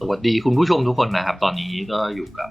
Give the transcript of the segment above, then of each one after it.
สวัสดีคุณผู้ชมทุกคนนะครับ ตอนนี้ก็อยู่กับ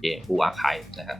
เกมบูอาไคนะครับ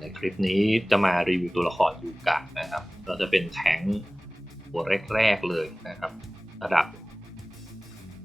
ในคลิปนี้จะมารีวิวตัวละครยูกะนะครับเราจะเป็นแทงค์ตัวแรกๆเลยนะครับ ระดับ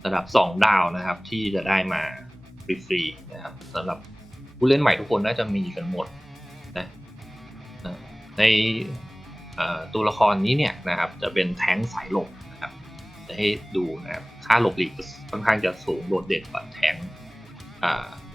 ระดับ 2 ดาวนะครับ ที่จะได้มาฟรีๆนะครับสำหรับผู้เล่นใหม่ทุกคนน่าจะมีกันหมดนะในตัวละครนี้เนี่ยนะครับ จะเป็นแทงสายหลบ ให้ดูนะครับค่าหลบหลีกค่อนข้างจะสูงโดดเด่นกว่าแทง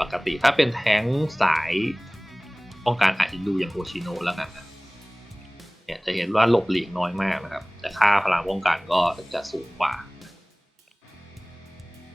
ปกติถ้าเป็นแทงสายป้องกันอาจจะดูอย่างโอชิโนะแล้วกันนะเนี่ยจะเห็นว่าหลบหลีกน้อยมากนะครับ แต่ค่าพลังป้องกันก็จะสูงกว่า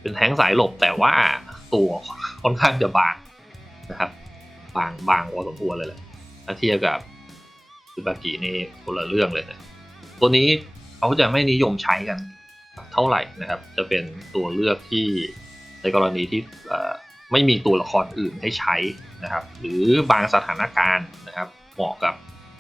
เป็นแทงสายหลบแต่ว่าตัวค่อนข้างจะบางนะครับ บางบางพอสมควรเลยแหละถ้าเทียบกับซูบากินี่คนละเรื่องเลยนะตัวนี้เขาจะไม่นิยมใช้กัน เท่าไหร่นะครับ จะเป็นตัวเลือกที่ในกรณีที่ไม่มีตัวละครอื่นให้ใช้นะครับ หรือบางสถานการณ์นะครับเหมาะกับ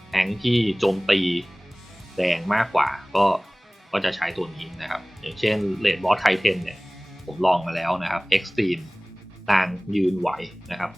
แทงค์ที่โจมตีแรงมากกว่าก็ก็จะใช้ตัวนี้นะครับ อย่างเช่นเลดบอสไทเทนเนี่ยผมลองมาแล้วนะครับเอ็กซ์ตรีมนางยืนไหวนะครับ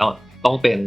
ต้องต้องเป็น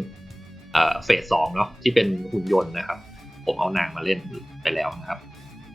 เฟสสองเนาะที่เป็นหุ่นยนต์นะครับ ผมเอานางมาเล่นไปแล้วนะครับ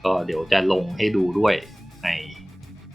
ก็เดี๋ยวจะลงให้ดูด้วยใน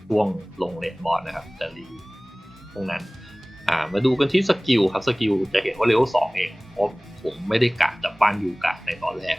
ช่วงลงเลนบอร์ดนะครับจะรีวิวตรงนั้นอ่ามาดูกันที่สกิลครับสกิลจะเห็นว่าเลเวลสองเองเพราะผมไม่ได้กะจากบ้านยูกะในตอนแรก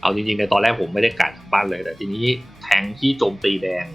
เอาจริงๆในตอนแรกผมไม่ได้กะจากบ้านเลย แต่ทีนี้แทงที่โจมตีแดง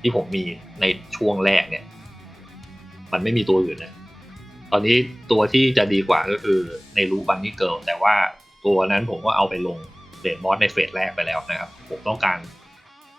ที่ผมมีในช่วงแรกเนี่ย มันไม่มีตัวอื่นนะตอนนี้ตัวที่จะดีกว่าก็คือในรูบันนี่เกิลแต่ว่าตัวนั้นผมก็เอาไปลง เดดบอสในเฟสแรกไปแล้วนะครับ ผมต้องการ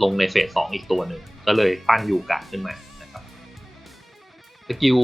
ลงในเฟสสองอีกตัวหนึ่ง ก็เลยปั้นยูกะขึ้นมานะครับสกิล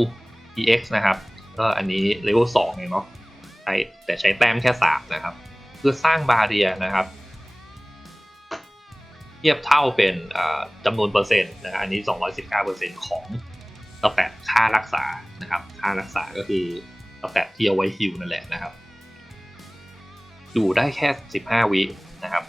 EX นะครับ ก็อันนี้เลเวลสองเองเนาะใช้แต่ใช้แต้มแค่สามนะครับ เพื่อสร้างบาเรียนะครับ เทียบเท่าเป็นจำนวนเปอร์เซ็นต์นะครับอันนี้ 219%ของสแตทค่ารักษานะครับ ค่ารักษาก็คือสแตทที่เอาไว้ฮิลนั่นแหละนะครับ อยู่ได้แค่ 15 วินะครับ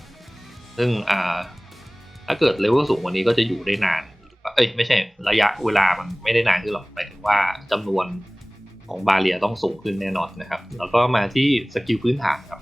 ซึ่งอ่าถ้าเกิดเลเวลสูงกว่านี้ก็จะอยู่ได้นาน เอ้ยไม่ใช่ระยะเวลามันไม่ได้นานขึ้นหรอกหมายถึงว่าจำนวนของบาเรียต้องสูงขึ้นแน่นอนนะครับ แล้วก็มาที่สกิลพื้นฐานครับ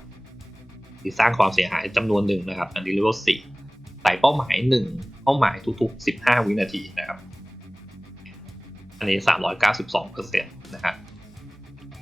ที่สร้างความเสียหายจำนวนหนึ่งนะครับ อันนี้เลเวลสี่ใส่เป้าหมายหนึ่งเป้าหมายทุกๆ 15 วินาทีนะครับ อันนี้ 392เปอร์เซ็นต์นะฮะ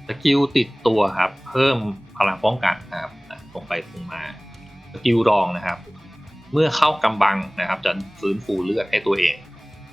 สกิลติดตัวครับ เพิ่มพลังป้องกันนะครับอ ตรงไปตรงมาสกิลรองนะครับ เมื่อเข้ากำบังนะครับ จะฟื้นฟูเลือดให้ตัวเอง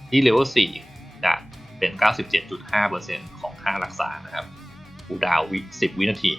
ที่เลเวล4จะเป็น 97.5%ของค่ารักษานะครับคูดาววิ10 วินาที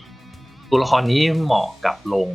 ตัวละครนี้เหมาะกับลง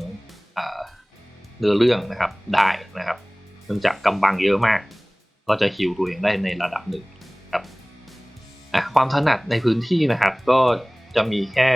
เนื้อเรื่องนะครับได้นะครับเนื่องจากกำบังเยอะมาก ก็จะฮิวตัวเองได้ในระดับหนึ่งครับอะความถนัดในพื้นที่นะครับ ก็จะมีแค่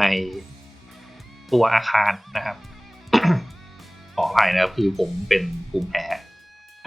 ใน ตัวอาคารนะครับ ขออภัยนะครับคือผมเป็นภูมิแพ้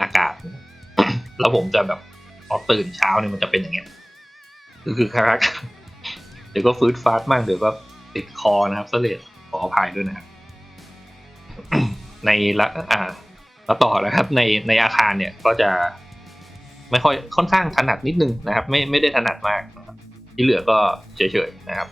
อากาศ แล้วผมจะแบบพอตื่นเช้าเนี่ยมันจะเป็นอย่างเงี้ยก็คือคารักเดี๋ยวก็ฟืดฟาดมากเดี๋ยวก็ติดคอนะครับเสลดขออภัยด้วยนะครับในละอ่าแล้วต่อนะครับ ในในอาคารเนี่ยก็จะ ไม่ค่อยค่อนข้างถนัดนิดนึงนะครับ ไม่ไม่ได้ถนัดมากที่เหลือก็เฉยๆนะครับ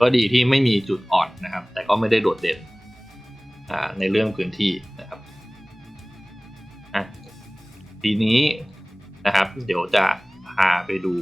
ก็ดีที่ไม่มีจุดอ่อนนะครับ แต่ก็ไม่ได้โดดเด่นในเรื่องพื้นที่นะครับทีนี้นะครับ เดี๋ยวจะพาไปดู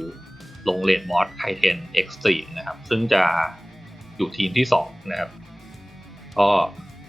ลงเลนบอสไคเทนเอ็กซ์ตรีนะครับ ซึ่งจะอยู่ทีมที่ 2 นะครับ ก็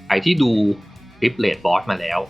ใครที่ดูคลิปเลดบอสมาแล้ว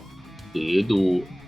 หรือดู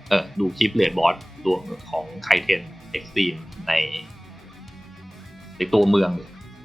เออดูคลิปเลดบอสตัวของไคเทนเอ็กซ์ตรีในในตัวเมือง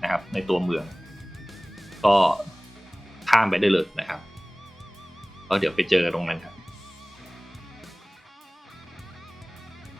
นะครับในตัวเมือง ก็ข้ามไปได้เลยนะครับ ก็เดี๋ยวไปเจอตรงนั้นครับ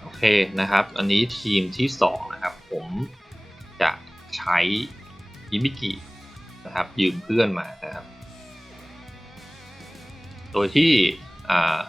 โอเคนะครับ อันนี้ทีมที่สองนะครับ ผมจะใช้อิมิกินะครับ ยืมเพื่อนมานะครับ โดยที่อ่า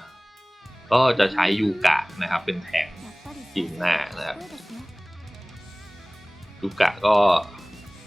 ก็จะใช้ยูกะนะครับ เป็นแทงยืมหน้านะครับยูกะก็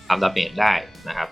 ทำดาเมจได้นะครับ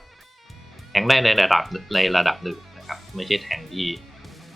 งได้ในระดับในระดับหนึ่งนะครับ ไม่ใช่แทงที่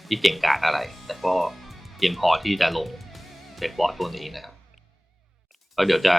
ที่เก่งกาจอะไร แต่ก็เพียงพอที่จะลงเซตบอร์ดตัวนี้นะครับก็เดี๋ยวจะ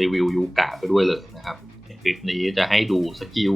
รีวิวยูกะไปด้วยเลยนะครับคลิปนี้จะให้ดูสกิล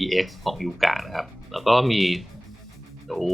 EX ของยูกะนะครับ แล้วก็มีเดี๋ยว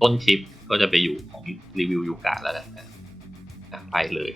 ต้นคลิปก็จะไปอยู่ของรีวิวยูกะแล้วกันนะไปเลย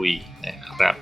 ุยนะครับ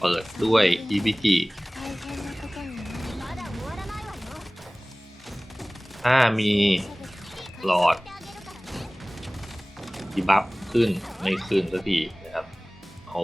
เปิดด้วยอีบิกิถ้ามีหลอดดีบัฟขึ้นในคืนสักทีนะครับ เอา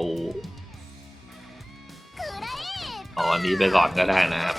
เอาอันนี้ไปก่อนก็ได้นะครับ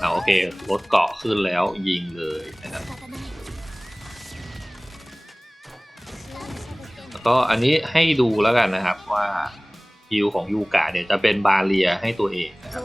เอาโอเคลดเกาะขึ้นแล้วยิงเลยนะครับแล้วก็อันนี้ให้ดูแล้วกันนะครับว่าฮิวของยูกะเนี่ยจะเป็นบาเรียให้ตัวเองนะครับ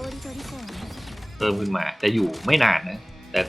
เพิ่มขึ้นมาแต่อยู่ไม่นานนะ แต่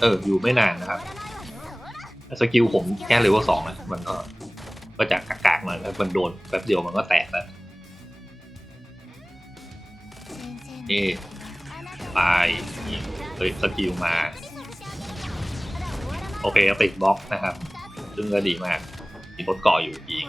เอออยู่ไม่นานนะครับสกิลผมแค่เลเวลสองนะมันก็ก็จากกากๆหน่อยแล้วมันโดนแป๊บเดียวมันก็แตกแล้วนี่ ตายนี่เฮ้ยสกิลมา โอเคติดบล็อกนะครับ ซึ่งก็ดีมากมีรถเก่ออยู่ยิง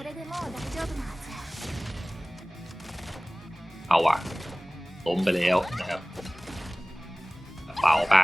เอาว่ะล้มไปแล้วนะครับกระเป๋าไป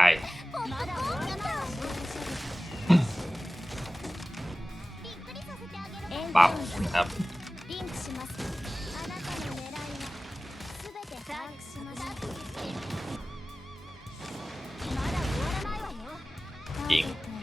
ปรับนะครับ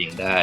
ยิงได้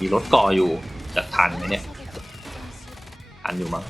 มีรถก่ออยู่จะทันไหมเนี่ย ทันอยู่มั้ง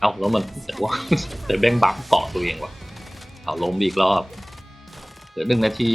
เอ้าแล้วมันแต่ว่าแต่แบงบัฟเกาะตัวเองวะเอาล้มอีกรอบเหลือหนึ่งนาที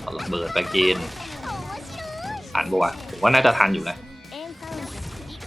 เอาระเบิดไปกินทันปะวะผมว่าน่าจะทันอยู่นะ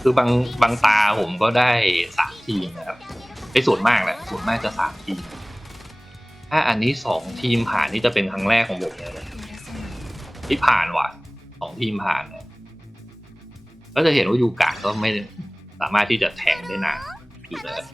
คือบางบางตาผมก็ได้สามทีนะครับไอ้ส่วนมากแหละส่วนมากจะสามที ถ้าอันนี้สองทีมผ่านนี่จะเป็นครั้งแรกของผมเลยนะที่ผ่านว่ะสองทีมผ่านนะก็จะเห็นว่ายูกะก็ไม่สามารถที่จะแทงได้นานอยู่นะครับ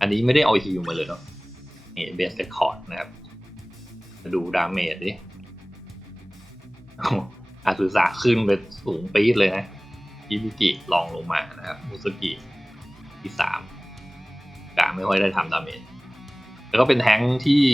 อันนี้ไม่ได้เอาฮิวมาเลยเนาะนี่เบสเ c คคอร์ดนะครับมาดูดาเมจดิอาสุสะขึ้นไปสูงปี๊ดเลยนะอิบิกิลองลงมานะครับมุสกิที่สามกะไม่ค่อยได้ทำดาเมจ แล้วก็เป็นแท้งที่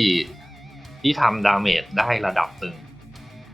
ที่ทำดาเมจได้ระดับหนึ่ง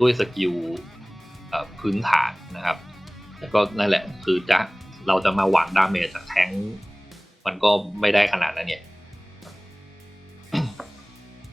ด้วยสกิลพื้นฐานนะครับ แล้วก็นั่นแหละคือจะเราจะมาหวังดาเมจจากแท้งมันก็ไม่ได้ขนาดนั้นเนี่ย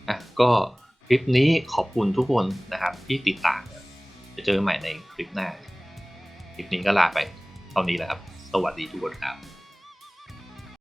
อะก็คลิปนี้ขอบคุณทุกคนนะครับที่ติดตามจะเจอใหม่ในคลิปหน้า คลิปนี้ก็ลาไปเท่านี้แหละครับ สวัสดีทุกคนครับ